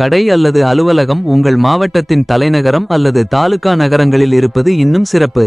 கடை அல்லது அலுவலகம் உங்கள் மாவட்டத்தின் தலைநகரம் அல்லது தாலுகா நகரங்களில் இருப்பது இன்னும் சிறப்பு.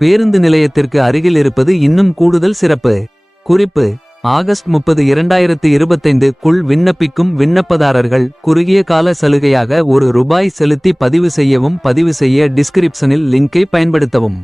பேருந்து நிலையத்திற்கு அருகில் இருப்பது இன்னும் கூடுதல் சிறப்பு. குறிப்பு ஆகஸ்ட் முப்பது இரண்டாயிரத்து இருபத்தைந்து குள் விண்ணப்பிக்கும் விண்ணப்பதாரர்கள் குறுகிய கால சலுகையாக ஒரு ரூபாய் செலுத்தி பதிவு செய்யவும் பதிவு செய்ய டிஸ்கிரிப்ஷனில் லிங்கை பயன்படுத்தவும்.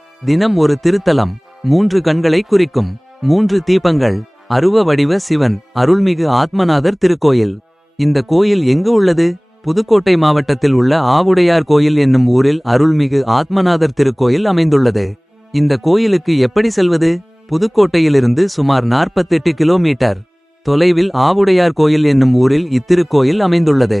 தினம் ஒரு திருத்தலம் மூன்று கண்களை குறிக்கும். மூன்று தீபங்கள் அருவ வடிவ சிவன் அருள்மிகு ஆத்மநாதர் திருக்கோயில். இந்த கோயில் எங்கு உள்ளது? புதுக்கோட்டை மாவட்டத்தில் உள்ள ஆவுடையார் கோயில் என்னும் ஊரில் அருள்மிகு ஆத்மநாதர் திருக்கோயில் அமைந்துள்ளது. இந்த கோயிலுக்கு எப்படி செல்வது? புதுக்கோட்டையிலிருந்து சுமார் 48 கிலோமீட்டர். தொலைவில் ஆவுடையார் கோயில் என்னும் ஊரில் இத்திருக்கோயில் அமைந்துள்ளது.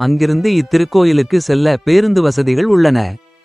அங்கிருந்து இத்திருக்கோயிலுக்கு செல்ல பேருந்து வசதிகள் உள்ளன.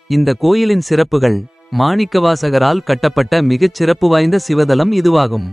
இந்த கோயிலின் சிறப்புகள் மாணிக்கவாசகரால் கட்டப்பட்ட மிகச் சிறப்பு வாய்ந்த சிவதலம் இதுவாகும்.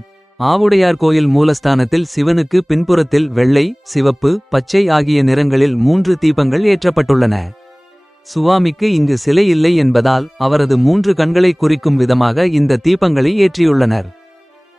ஆவுடையார் கோயில் மூலஸ்தானத்தில் சிவனுக்கு பின்புறத்தில் வெள்ளை சிவப்பு பச்சை ஆகிய நிறங்களில் மூன்று தீபங்கள் ஏற்றப்பட்டுள்ளன. சுவாமிக்கு இங்கு சிலை இல்லை என்பதால் அவரது மூன்று கண்களை குறிக்கும் விதமாக இந்த தீபங்களை ஏற்றியுள்ளனர்.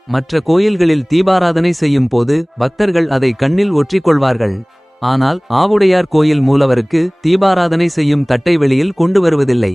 மற்ற கோயில்களில் தீபாராதனை செய்யும் போது பக்தர்கள் அதை கண்ணில் ஒற்றிக்கொள்வார்கள். ஆனால் ஆவுடையார் கோயில் மூலவருக்கு தீபாராதனை செய்யும் தட்டை வெளியில் கொண்டு வருவதில்லை.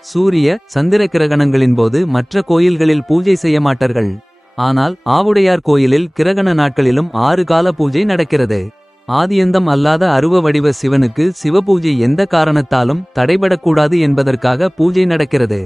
சூரிய சந்திர கிரகணங்களின் போது மற்ற கோயில்களில் பூஜை செய்ய மாட்டார்கள். ஆனால் ஆவுடையார் கோயிலில் கிரகண நாட்களிலும் ஆறு கால பூஜை நடக்கிறது. ஆதியந்தம் அல்லாத அருவ வடிவ சிவனுக்கு சிவபூஜை எந்த காரணத்தாலும் தடைபடக்கூடாது என்பதற்காக பூஜை நடக்கிறது.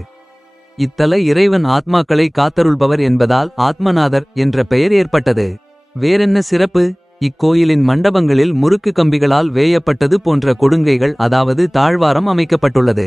இத்தல இறைவன் ஆத்மாக்களை காத்தருள்பவர் என்பதால் ஆத்மநாதர் என்ற பெயர் ஏற்பட்டது. வேறென்ன சிறப்பு? இக்கோயிலின் மண்டபங்களில் முறுக்கு கம்பிகளால் வேயப்பட்டது போன்ற கொடுங்கைகள் அதாவது தாழ்வாரம் அமைக்கப்பட்டுள்ளது.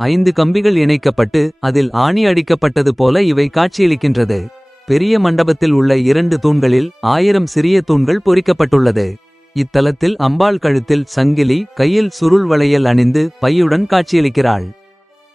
ஐந்து கம்பிகள் இணைக்கப்பட்டு அதில் ஆணி அடிக்கப்பட்டது போல இவை காட்சியளிக்கின்றது. பெரிய மண்டபத்தில் உள்ள இரண்டு தூண்களில் ஆயிரம் சிறிய தூண்கள் பொறிக்கப்பட்டுள்ளது. இத்தலத்தில் அம்பாள் கழுத்தில் சங்கிலி கையில் சுருள் வளையல் அணிந்து பையுடன் காட்சியளிக்கிறாள்.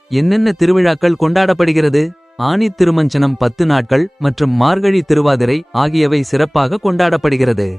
என்னென்ன திருவிழாக்கள் கொண்டாடப்படுகிறது? ஆணி திருமஞ்சனம் பத்து நாட்கள் மற்றும் மார்கழி திருவாதிரை ஆகியவை சிறப்பாக கொண்டாடப்படுகிறது.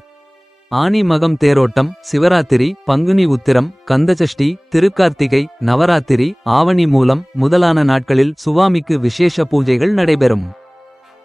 ஆனி மகம் தேரோட்டம் சிவராத்திரி பங்குனி உத்திரம் கந்தசஷ்டி திருக்கார்த்திகை நவராத்திரி ஆவணி மூலம் முதலான நாட்களில் சுவாமிக்கு விசேஷ பூஜைகள் நடைபெறும்.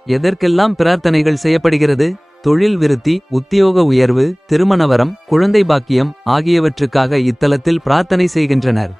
எதற்கெல்லாம் பிரார்த்தனைகள் செய்யப்படுகிறது? தொழில் விருத்தி உத்தியோக உயர்வு திருமணவரம் குழந்தை பாக்கியம் ஆகியவற்றுக்காக இத்தலத்தில் பிரார்த்தனை செய்கின்றனர்.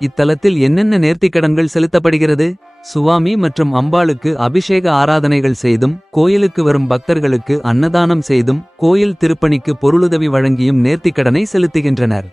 இத்தலத்தில் என்னென்ன நேர்த்திக்கடன்கள் செலுத்தப்படுகிறது? சுவாமி மற்றும் அம்பாளுக்கு அபிஷேக ஆராதனைகள் செய்தும் கோயிலுக்கு வரும் பக்தர்களுக்கு அன்னதானம் செய்தும் கோயில் திருப்பணிக்கு பொருளுதவி வழங்கியும் நேர்த்திக்கடனை செலுத்துகின்றனர்.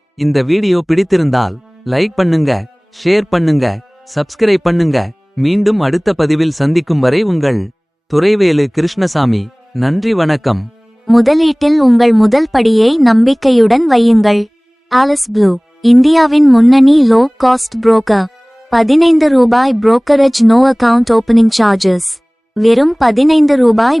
இந்த வீடியோ பிடித்திருந்தால் லைக் பண்ணுங்க ஷேர் பண்ணுங்க சப்ஸ்கிரைப் பண்ணுங்க. மீண்டும் அடுத்த பதிவில் சந்திக்கும் வரை உங்கள் துறைவேலு கிருஷ்ணசாமி. நன்றி வணக்கம். முதலீட்டில் உங்கள் முதல் படியை நம்பிக்கையுடன் வையுங்கள். ஆலிஸ் ப்ளூ இந்தியாவின் முன்னணி லோ காஸ்ட் புரோக்கர் பதினைந்து ரூபாய் brokerage no account opening charges வெறும் பதினைந்து ரூபாய்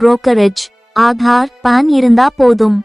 புரோக்கரேஜ் ஆதார் பான் இருந்தா போதும்.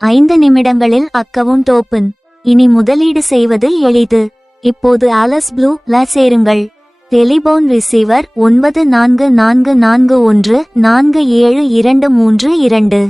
ஐந்து நிமிடங்களில் அக்கவுண்ட் ஓபன் இனி முதலீடு செய்வது எளிது. இப்போது ஆலஸ் ப்ளூ ல சேருங்கள். டெலிபோன் ரிசீவர் ஒன்பது நான்கு நான்கு நான்கு ஒன்று நான்கு ஏழு இரண்டு மூன்று இரண்டு.